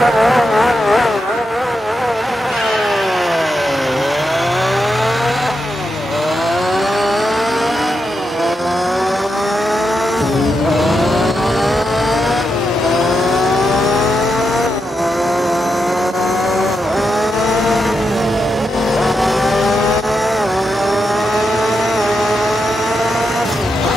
Bravo.